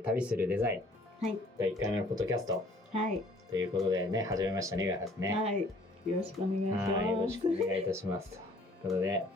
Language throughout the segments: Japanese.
ー旅するデザインはい。第1回目のポッドキャストはい。ということでね、始めましたね、上原さんね。はい。よろしくお願いします。はい、よろしくお願いいたします。ということで、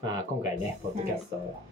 まあ、今回ね、ポッドキャストを、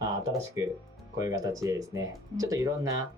まあ、新しくこういう形でですね、うんちょっといろんな、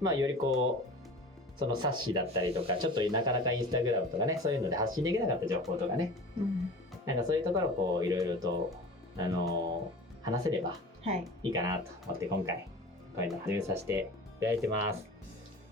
まあ、よりこう、その冊子だったりとか、ちょっとなかなかインスタグラムとかね、そういうので発信できなかった情報とかね、うん。なんかそういうところをこう、いろいろと、あのー話せればはい。いいかなと思って今回、こういうのを始めさせていただいてます。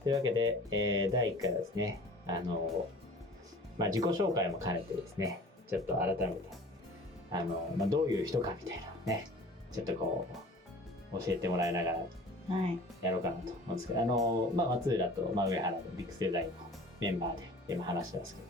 というわけで、えー第1回はですね、あのーまあ、自己紹介も兼ねてですね、ちょっと改めて、あのーまあ、どういう人かみたいなね、ちょっとこう、教えてもらいながらはい。やろうかなと思うんですけど、あのーまあ、松浦と、まあ、上原のビッグスデザインのメンバーで今話してますけど、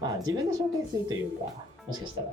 まあ、自分で紹介するというよりは、もしかしたら、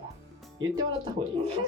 言ってもらった方がいいですか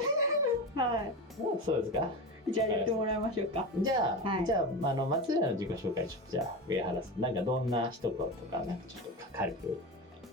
はうんそうですか？い。じゃあやってもらいましょうか。じゃあ、はいじゃあ、あの、松浦の自己紹介、ちょっとじゃあ、上原さん、なんかどんな一言とか、なんかちょっと軽く。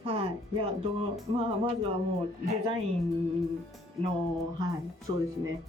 はい。いや、どう、まあ、まずはもうデザインの、はい、そうですね。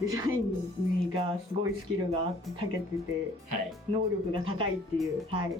デザインがすごいスキルがあって、長けてて、はい。能力が高いっていう、はい。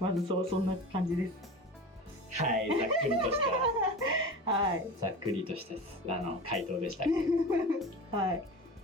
まずそう、そんな感じです。はい、ざっくりとした、はい。ざっくりとした、あの、回答でした。はい。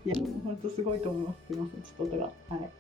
いや、本当すごいと思います。すみません、ちょっと音が。はい。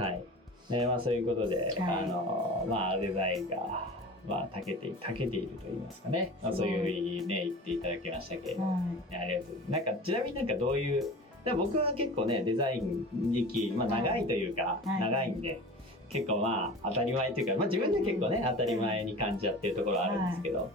はい。ね、まあ、そういうことで、はいあの、まあ、デザインが、まあ、長けて、長けていると言いますかね。まあ、そういうふうにね、言っていただきましたけど、はねありがとうございます。なんか、ちなみになんかどういう、で僕は結構ね、デザイン歴、まあ、長いというか、はい長いんで、結構まあ、当たり前というか、まあ、自分で結構ね、当たり前に感じちゃってるところはあるんですけど、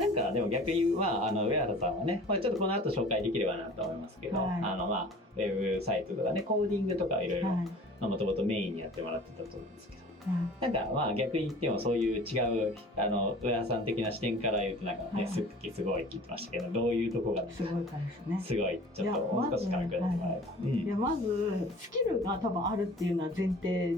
なんかでも逆に、まあ、あの上原さんはね、まあ、ちょっとこの後紹介できればなと思いますけど、はいあのまあウェブサイトとかねコーディングとかいろいい。ろはい。もともとメインにやってもらってたと思うんですけどはなんかまあ逆に言ってもそういう違うあの上原さん的な視点から言うとなんかね、はいすっきすごいって言ってましたけどどういうとこがい。すごい感じですね。すごいちょっともう少し軽くてもらえば、うんいやまずスキルが多分あるっていうのは前提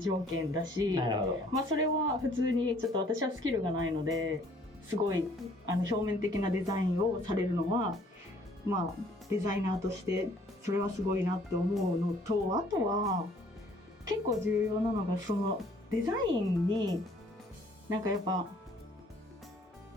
条件だし、まあそれは普通にちょっと私はスキルがないのですごいあの表面的なデザインをされるのはまあデザイナーとしてそれはすごいなって思うのとあとは結構重要なのがそのデザインになんかやっぱ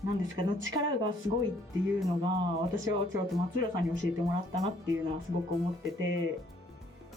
なんですかの力がすごいっていうのが私はちょっと松浦さんに教えてもらったなっていうのはすごく思ってて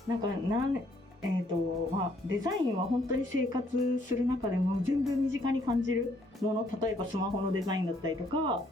なんかなんえーとまあ、デザインは本当に生活する中でも全部身近に感じるもの例えばスマホのデザインだったりとか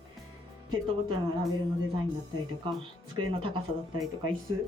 ペットボトルのラベルのデザインだったりとか机の高さだったりとか椅子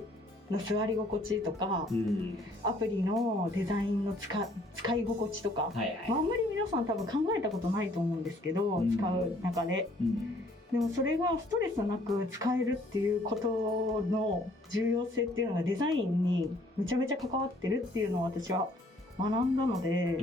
の座り心地とかうん。アプリのデザインの使使い心地とか、はいはい、まあ、あんまり皆さん多分考えたことないと思うんですけど、うん。使う中で。うんでもそれがストレスなく使えるっていうことの重要性っていうのがデザインにめちゃめちゃ関わってるっていうのを私は学んだので、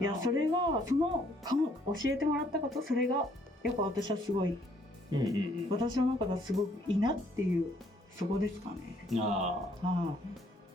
いやそれがそのかも教えてもらったことそれがやっぱ私はすごいうんうんうん。私の中ではすごくいいなっていうそこですかね。あはあ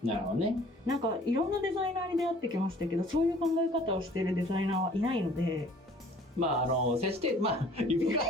なるほどね。い、なんかいろんなデザイナーに出会ってきましたけどそういう考え方をしているデザイナーはいないので。まああの接してまあ指が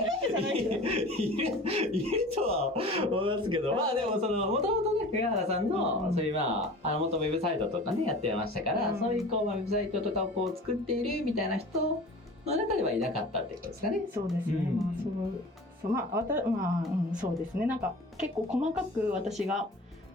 いいるいるとは思いますけどまあでもそのもともとね上原さんの、うん。そういうまああの元ウェブサイトとかねやってましたから、うん。そういうこうまあウェブサイトとかをこう作っているみたいな人の中ではいなかったってことですかね。そうですね、うん。まあそうそうまあわたまあ、うん、そうですね。なんか結構細かく私が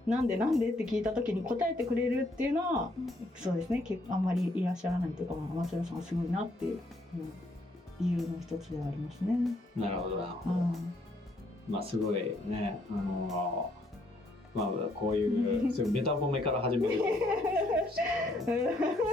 なんでなんでって聞いた時に答えてくれるっていうのはそうですね。結構あんまりいらっしゃらないというか、まあ、松浦さんはすごいなっていう、うん理由の一つではありますね。なるほどなるほど。うんまあすごいねあのまあこういう そういうベタ褒めから始める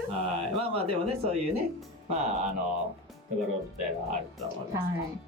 はいまあまあでもねそういうねまああのところみたいなあると思います。はい、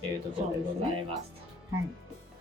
というところでございますと。はい、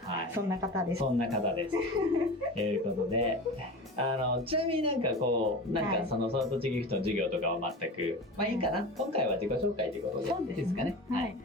はい。そんな方です。そんな方です。ということで、あのちなみになんかこうなんはいかそのその栃木ギフトの授業とかは全くまあいいかな。今回は自己紹介ということでそうですかね。はい。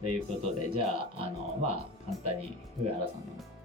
ということでじゃああのまあ簡単に上原さん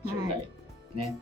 の紹介ね。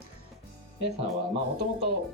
皆さんはまあもともと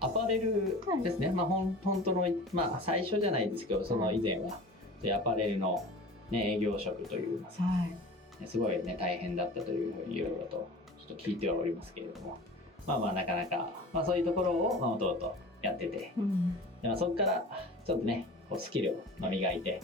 アパレルですね。まあほん本当のまあ最初じゃないですけどその以前はでアパレルのね営業職というまあはい。ねすごいね大変だったというふうにいろいろとちょっと聞いてはおりますけれども。まあまあなかなか、まあ、そういうところをまあ弟やってて、うん。でまあそこからちょっとねこうスキルをまあ磨いて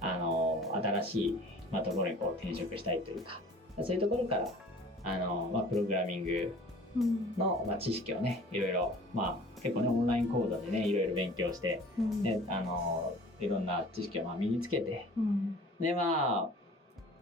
あの新しい、まあ、ところにこう転職したいというかそういうところからあの、まあ、プログラミングうん。の、まあ、知識をねいろいろ、まあ、結構ねオンライン講座でねいろいろ勉強して、うん。ね、あのいろんな知識をまあ身につけてうん。でまあ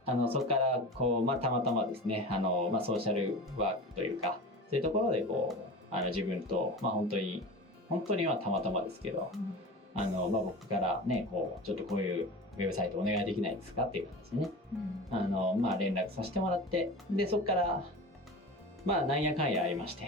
あのそこからこう、まあ、たまたまですねあの、まあ、ソーシャルワークというかそういうところでこうあの自分と、まあ、本当に本当にはたまたまですけどあの、まあ、僕からねこうちょっとこういうウェブサイトお願いできないですかっていう形でねうん。あの、まあ、連絡させてもらってでそこからまあなんやかんやありまして、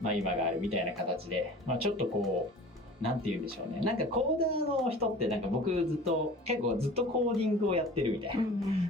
まあ、今があるみたいな形で、まあ、ちょっとこうなんて言うんでしょうね。なんかコーダーの人ってなんか僕ずっと結構ずっとコーディングをやってるみたいな。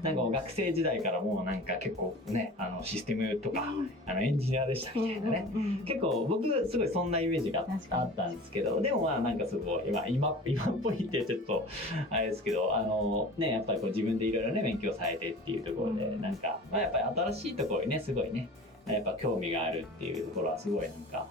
なんか学生時代からもうなんか結構ねあのシステムとかあのエンジニアでしたみたいなね、うん結構僕すごいそんなイメージがあったんですけどでもまあなんかすごい今今今っぽいってちょっとあれですけどあのねやっぱりこう自分でいろいろね勉強されてっていうところでうん。なんか、まあ、やっぱり新しいところにねすごいねやっぱ興味があるっていうところはすごいなんか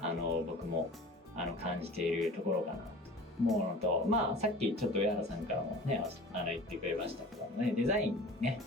あの僕もあの感じているところかなと思うのとまあさっきちょっと上原さんからもねあの言ってくれましたけどもねデザインね。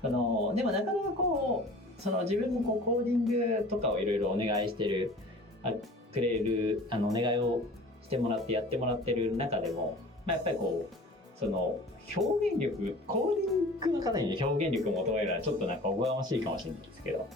そのでもなかなかこうその自分もこうコーディングとかをいろいろお願いしてるあくれるあのお願いをしてもらってやってもらってる中でも、まあ、やっぱりこうその表現力コーディングの方に表現力を求めるのはちょっとなんかおこがましいかもしれないですけど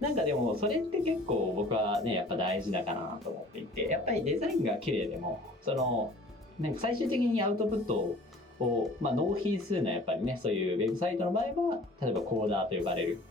なんかでもそれって結構僕はねやっぱ大事だかなと思っていてやっぱりデザインが綺麗でもそのなんか最終的にアウトプットを、まあ、納品するのはやっぱりねそういうウェブサイトの場合は例えばコーダーと呼ばれる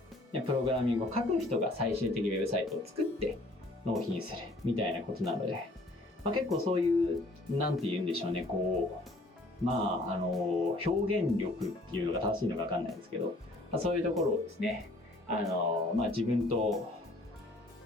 プログラミングを書く人が最終的にウェブサイトを作って納品するみたいなことなので、まあ、結構そういうなんて言うんでしょうねこうまああの表現力っていうのが正しいのか分かんないですけど、まあ、そういうところをですねあの、まあ、自分と、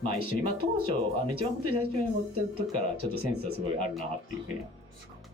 まあ、一緒に、まあ、当初あの一番本当に最初に持ってる時からちょっとセンスはすごいあるなっていうふうには、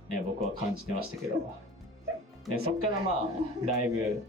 ね、僕は感じてましたけど、ね、そこからまあだいぶ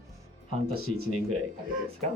半年1年ぐらいかけてですか、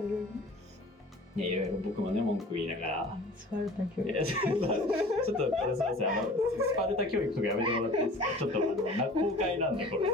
ね、いろいろ僕もね文句言いながら。スパルタ教育ちょっと、ちょっと、すみません、あの、スパルタ教育とかやめてもらっていいですか？ちょっと、あの、な公開なんで、これ。ち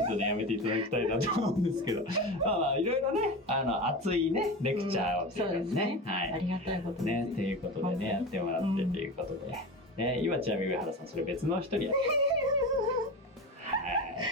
ょっとね、やめていただきたいなと思うんですけど。まあまあ、いろいろね、あの、熱いね、レクチャーをっていうかうんねはい。ありがたいことですね、ということでね、やってもらってということで。ね、今ちなみに上原さん、それ別の人にやって はい。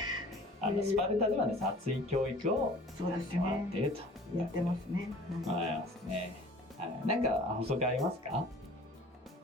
あの、スパルタではね、熱い教育をやってもらっねていると。やってますね、は思いますね。はい。なんか、補足ありますか？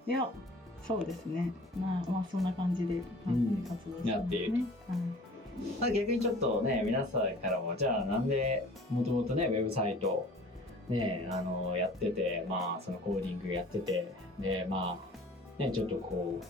い、いやそうですね。まあまあそんな感じで、うん。活動してやっているますね、まあ、逆にちょっとね皆さんからもじゃあなんでもともとねウェブサイトねあのやっててまあそのコーディングやっててでまあねちょっとこう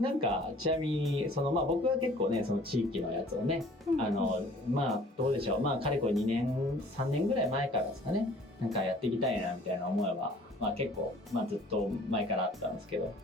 なんかちなみにそのまあ僕は結構ねその地域のやつをねうん。あのまあどうでしょう。まあかれこれ2年3年ぐらい前からですかね。なんかやっていきたいなみたいな思いは、まあ、結構、まあ、ずっと前からあったんですけど。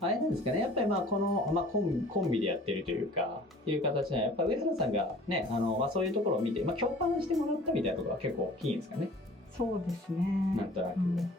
あれなんですかね。やっぱりまあこの、まあ、コンコンビでやってるというかっていう形でやっぱ上原さんがねあの、まあ、そういうところを見て、まあ、共感してもらったみたいなところは結構大きいんですかね。そうですね。なんとなく、うん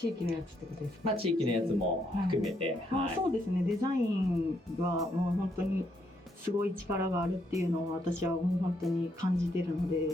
地域のやつってことですか？まあ地域のやつも含めて、まあ、はい。そうですね。デザインはもう本当にすごい力があるっていうのを私はもう本当に感じてるので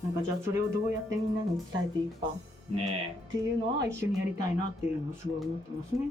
なんかじゃあそれをどうやってみんなに伝えていくかっねていうのは一緒にやりたいなっていうのはすごい思ってますね。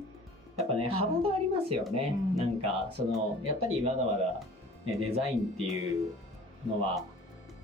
やっぱねはい。幅がありますよね、うん。なんかそのやっぱりまだまだ、ね、デザインっていうのは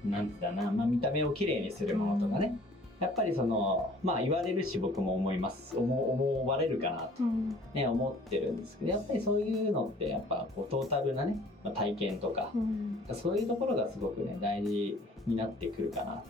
なんて言うんだな、まあ、見た目をきれいにするものとかね、やっぱりそのまあ言われるし僕も思います。思思われるかなと、うん。ね、思ってるんですけどやっぱりそういうのってやっぱこうトータルなね、まあ、体験とかうん。そういうところがすごくね大事になってくるかなと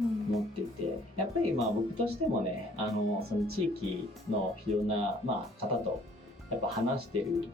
うん。思っていてやっぱりまあ僕としてもねあのその地域のいろんな、まあ、方とやっぱ話してる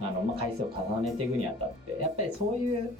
あの、まあ、回数を重ねていくにあたってやっぱりそういう、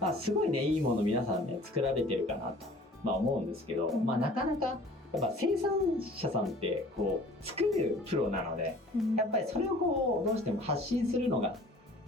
まあ、すごいねいいもの皆さんね作られてるかなと、まあ、思うんですけど、まあ、なかなかやっぱ生産者さんってこう作るプロなのでうんやっぱりそれをこうどうしても発信するのが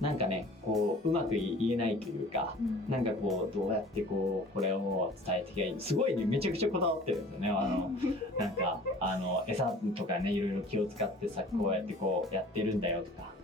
なんかねこううまく言えないというかなんかこうどうやってこうこれを伝えていけばいいすごいねめちゃくちゃこだわってるんですよねあのなんかあの餌とかねいろいろ気を使ってさこうやってこうやってるんだよとか。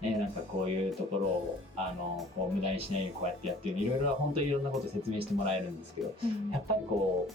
ね、なんかこういうところをあのこう無駄にしないようにこうやってやってるいろいろ本当にいろんなこと説明してもらえるんですけどやっぱりこ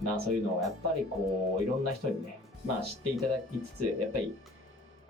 うまあそういうのをやっぱりこういろんな人にねまあ知っていただきつつやっぱり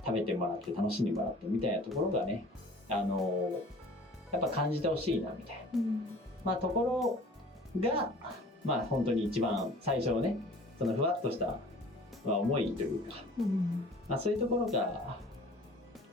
食べてもらって楽しんでもらってみたいなところがねあのやっぱ感じてほしいなみたいな、まあ、ところがまあ本当に一番最初のねそのふわっとした、まあ、思いというか、まあ、そういうところが、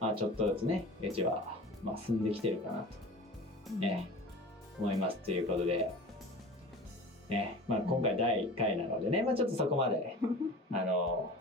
まあ、ちょっとずつねうちは、まあ、進んできてるかなと、ね思いますということで。ねまあ、今回第1回なのでね、まあ、ちょっとそこまで あの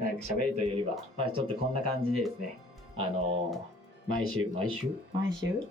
なんか喋るというよりは、まあ、ちょっとこんな感じでですねあの毎週毎週？毎週？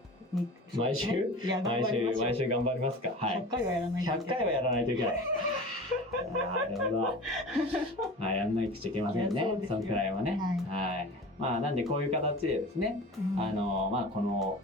毎週？毎週毎週頑張りますか？はい。100回はやらないとい100けない。回はやらないといけない。なるほど。まあやんないといけませんね。そのくらいはね。はい、まあなんでこういう形でですねうん。あのまあこの、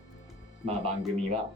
まあ、番組は、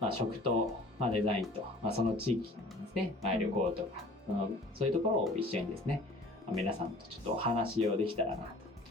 まあ、食と、まあ、デザインと、まあ、その地域ですね、まあ、旅行とか、そのそういうところを一緒にですね、まあ皆さんとちょっとお話をできたらなと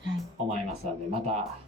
はい。思いますのでまた、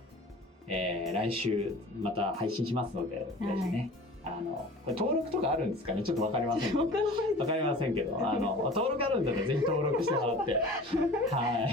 えー来週また配信しますので、はい。ぜひねあのこれ登録とかあるんですかね？ちょっとわかりませんけど。わかりませんけど、あの 登録あるんだったらぜひ登録してもらって、は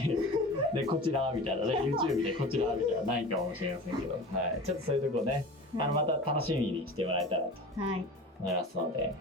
い。でこちらみたいなね、YouTube でこちらみたいなないかもしれませんけど、はい。ちょっとそういうとこね、あのまた楽しみにしてもらえたらとはい。思いますので、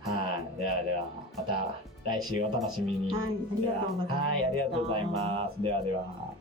はい。ではではまた来週お楽しみに。はい。ありがとうございますはい、ありがとうございます。ではでは。